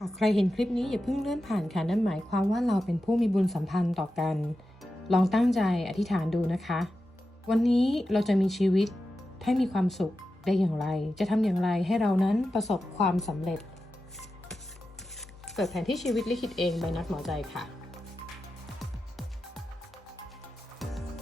หากใครเห็นคลิปนี้อย่าเพิ่งเลื่อนผ่านค่ะนั่นหมายความว่าเราเป็นผู้มีบุญสัมพันธ์ต่อกัน ลองตั้งใจอธิษฐานดูนะคะ วันนี้เราจะมีชีวิตให้มีความสุขได้อย่างไร จะทำอย่างไรให้เรานั้นประสบความสำเร็จ เปิดแผนที่ชีวิตลิขิตเองใบนัดหมอใจค่ะ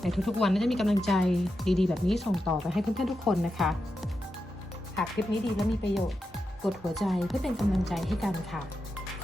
ในทุกๆวันน่าจะมีกำลังใจดีๆ แบบนี้ส่งต่อไปให้เพื่อนๆทุกคนนะคะ หากคลิปนี้ดีและมีประโยชน์ กดหัวใจเพื่อเป็นกำลังใจให้กันค่ะ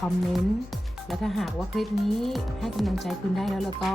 คอมเมนต์ และถ้าหากว่าคลิปนี้ให้กำลังใจคุณได้แล้วแล้วก็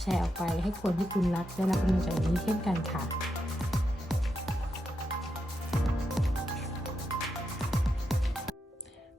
แชร์ออกไปให้คนที่คุณรักได้รับกำลังใจนี้เช่นกันค่ะ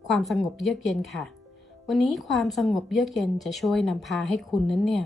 ความสงบเยือกเย็นค่ะ วันนี้ความสงบเยือกเย็นจะช่วยนำพาให้คุณนั้นเนี่ย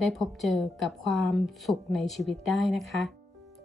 ได้พบเจอกับความสุขในชีวิตได้นะคะ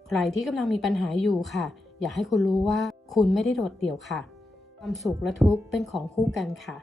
ใครที่กำลังมีปัญหาอยู่ค่ะ อยากให้คุณรู้ว่าคุณไม่ได้โดดเดี่ยวค่ะ ความสุขและทุกข์เป็นของคู่กันค่ะ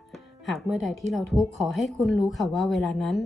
หากเมื่อใดที่เราทุกข์ขอให้คุณรู้ค่ะว่าเวลานั้น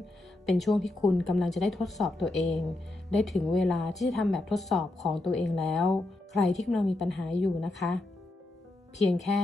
เป็นช่วงที่คุณกำลังจะได้ทดสอบตัวเอง ได้ถึงเวลาที่จะทำแบบทดสอบของตัวเองแล้ว ใครที่กำลังมีปัญหาอยู่นะคะ เพียงแค่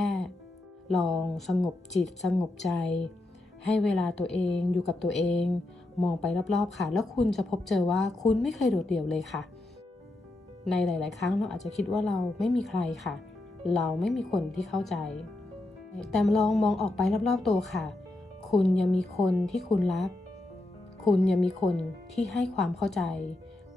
ลองสงบจิตสงบใจ ให้เวลาตัวเองอยู่กับตัวเอง มองไปรอบๆค่ะ แล้วคุณจะพบเจอว่าคุณไม่เคยโดดเดี่ยวเลยค่ะ ในหลาย ๆ ครั้งเราอาจจะคิดว่าเราไม่มีใครค่ะ เราไม่มีคนที่เข้าใจ แต่ลองมองออกไปรอบ ๆ ตัวค่ะ คุณยังมีคนที่คุณรัก คุณยังมีคนที่ให้ความเข้าใจ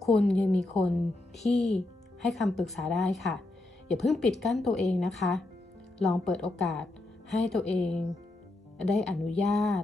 คุณยังมีคนที่ให้คำปรึกษาได้ค่ะ อย่าเพิ่งปิดกั้นตัวเองนะคะ ลองเปิดโอกาสให้ตัวเอง ได้อนุญาต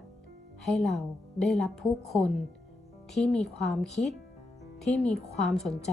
ให้เราได้รับผู้คนที่มีความคิดที่มีความสนใจ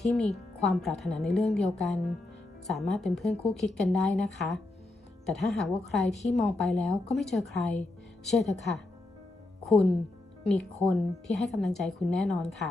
ที่มีความปรารถนาในเรื่องเดียวกัน สามารถเป็นเพื่อนคู่คิดกันได้นะคะ แต่ถ้าหากว่าใครที่มองไปแล้วก็ไม่เจอใคร เชื่อเถอะค่ะ คุณมีคนที่ให้กำลังใจคุณแน่นอนค่ะ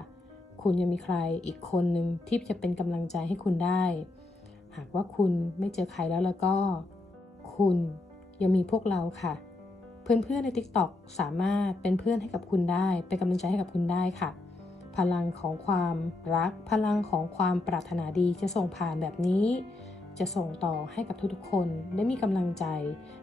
คุณยังมีใครอีกคนหนึ่งที่จะเป็นกำลังใจให้คุณได้ หากว่าคุณไม่เจอใครแล้วแล้วก็ คุณยังมีพวกเราค่ะ เพื่อนๆใน TikTok สามารถเป็นเพื่อนให้กับคุณได้ เป็นกำลังใจให้กับคุณได้ค่ะ พลังของความรัก พลังของความปรารถนาดีจะส่งผ่านแบบนี้ จะส่งต่อให้กับทุกๆคนได้มีกำลังใจ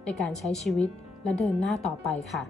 ในการใช้ชีวิตและเดินหน้าต่อไปค่ะ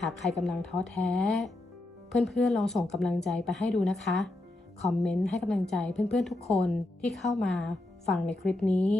หากใครกำลังท้อแท้ เพื่อนๆลองส่งกำลังใจไปให้ดูนะคะ คอมเมนต์ให้กำลังใจเพื่อนๆทุกคนที่เข้ามาฟังในคลิปนี้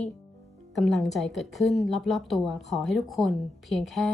กำลังใจเกิดขึ้นรอบๆตัวขอให้ทุกคนเพียงแค่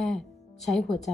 ใช้หัวใจ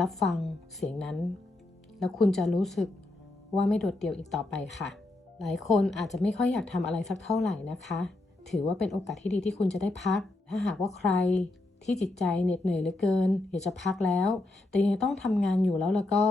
รับฟังเสียงนั้น แล้วคุณจะรู้สึกว่าไม่โดดเดี่ยวอีกต่อไปค่ะ หลายคนอาจจะไม่ค่อยอยากทำอะไรสักเท่าไหร่นะคะ ถือว่าเป็นโอกาสที่ดีที่คุณจะได้พัก ถ้าหากว่าใครที่จิตใจเหน็ดเหนื่อยเหลือเกินอยากจะพักแล้ว แต่ยังต้องทำงานอยู่แล้วแล้วก็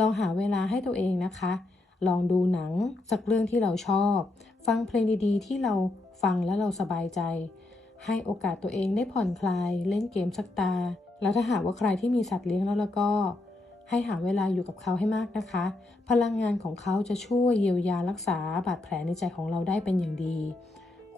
ลองหาเวลาให้ตัวเองนะคะ ลองดูหนังสักเรื่องที่เราชอบ ฟังเพลงดีๆ ที่เราฟังแล้วเราสบายใจ ให้โอกาสตัวเองได้ผ่อนคลาย เล่นเกมสักตา แล้วถ้าหากว่าใครที่มีสัตว์เลี้ยงแล้วแล้วก็ ให้หาเวลาอยู่กับเขาให้มากนะคะ พลังงานของเขาจะช่วยเยียวยารักษาบาดแผลในใจของเราได้เป็นอย่างดี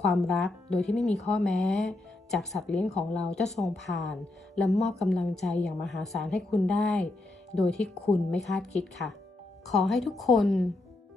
ความรักโดยที่ไม่มีข้อแม้ จากสัตว์เลี้ยงของเราจะส่งผ่าน และมอบกำลังใจอย่างมหาศาลให้คุณได้ โดยที่คุณไม่คาดคิดค่ะ ขอให้ทุกคน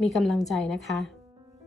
มีกำลังใจนะคะ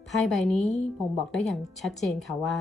ไพ่ใบนี้ผมบอกได้อย่างชัดเจนค่ะว่า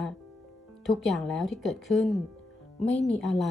ทุกอย่างแล้วที่เกิดขึ้น ไม่มีอะไร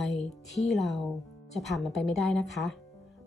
ที่เราจะผ่านมันไปไม่ได้นะคะ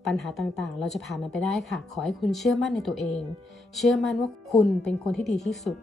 ปัญหาต่างๆ เราจะผ่านมันไปได้ค่ะ ขอให้คุณเชื่อมั่นในตัวเอง เชื่อมั่นว่าคุณเป็นคนที่ดีที่สุด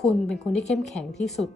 คุณเป็นคนที่เข้มแข็งที่สุด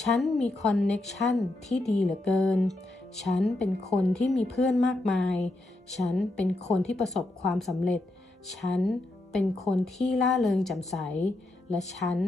ฉันมีคอนเน็กชันที่ดีเหลือเกิน ฉันเป็นคนที่มีเพื่อนมากมาย ฉันเป็นคนที่ประสบความสำเร็จ ฉันเป็นคนที่ล่าเริงแจ่มใส และฉัน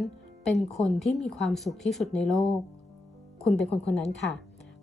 เป็นคนที่มีความสุขที่สุดในโลก คุณเป็นคนคนนั้นค่ะ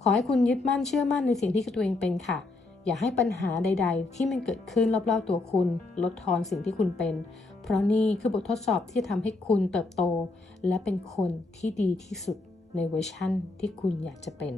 ขอให้คุณยึดมั่นเชื่อมั่นในสิ่งที่ตัวเองเป็นค่ะ อย่าให้ปัญหาใด ๆ ที่มันเกิดขึ้นรอบๆตัวคุณ ลดทอนสิ่งที่คุณเป็น เพราะนี่คือบททดสอบที่จะทำให้คุณเติบโต และเป็นคนที่ดีที่สุดในเวอร์ชั่นที่คุณอยากจะเป็น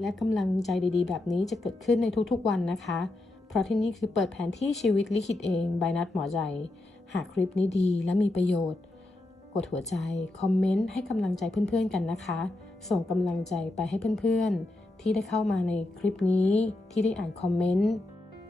และกำลังใจดีๆ แบบนี้จะเกิดขึ้นในทุกๆวันนะคะ เพราะที่นี่คือเปิดแผนที่ชีวิตลิขิตเองใบนัดหมอใจ หากคลิปนี้ดีและมีประโยชน์ กดหัวใจ คอมเมนต์ให้กำลังใจเพื่อนๆกันนะคะ ส่งกำลังใจไปให้เพื่อนๆ ที่ได้เข้ามาในคลิปนี้ที่ได้อ่านคอมเมนต์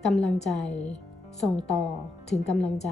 กำลังใจ ส่งต่อถึงกำลังใจ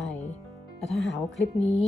และถ้าหาว่าคลิปนี้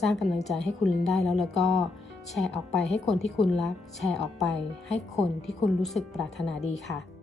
สร้างกำลังใจให้คุณได้แล้วแล้วก็แชร์ออกไปให้คนที่คุณรัก แชร์ออกไปให้คนที่คุณรู้สึกปรารถนาดีค่ะ